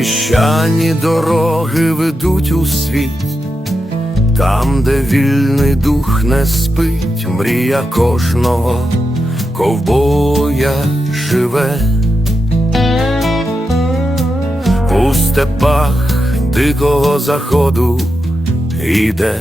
П'яні дороги ведуть у світ, там, де вільний дух не спить, мрія кожного ковбоя живе. У степах дикого заходу йде.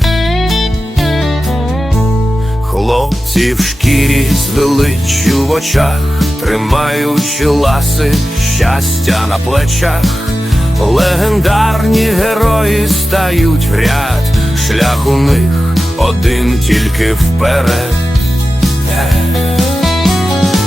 Хлопці в шкірі з величчю в очах, тримаючи ласи щастя на плечах, легендарні герої стають в ряд, шлях у них один тільки вперед.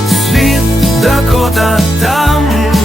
Світ Дакота там,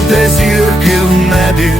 де зірки в небі,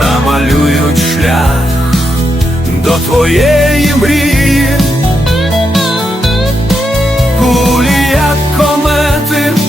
намалюють шлях до твоєї мрії.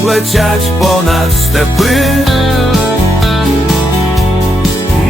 Летять понад степи.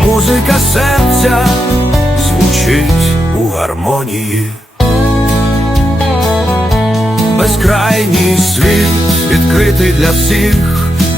Музика серця звучить у гармонії. Безкрайній світ відкритий для всіх,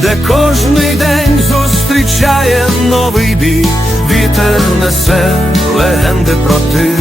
де кожний день зустрічає новий бій, вітер несе легенди про тих,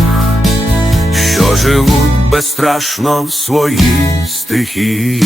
що живуть безстрашно в своїй стихії.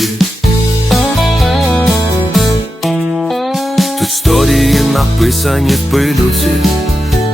Написані в пилюці,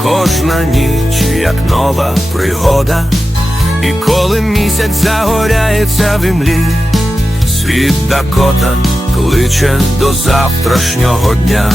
кожна ніч, як нова пригода. І коли місяць загоряється в імлі, світ Дакота кличе до завтрашнього дня.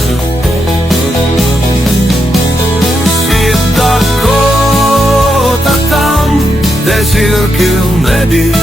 Світ Дакота там, де зірки в небі,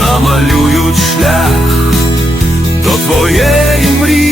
намалюють шлях до твоєї мрії.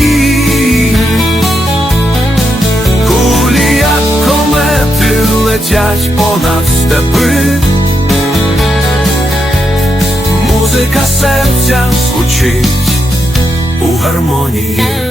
Летять понад степи. Музика серця звучить у гармонії.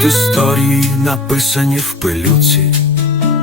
Тут історії написані в пилюці,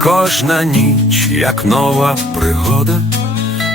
кожна ніч, як нова пригода,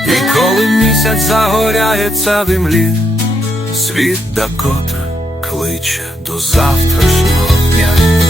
і коли місяць загоряється в імлі, світ Дакота кличе до завтрашнього дня.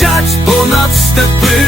Летять понад степи.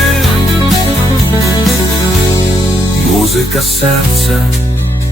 Музика серця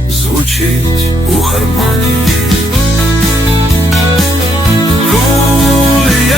звучить у гармонії. Кулі,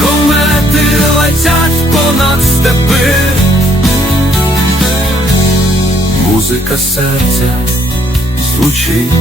комети, летять понад степи. Музика серця звучить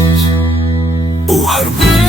у гармонії.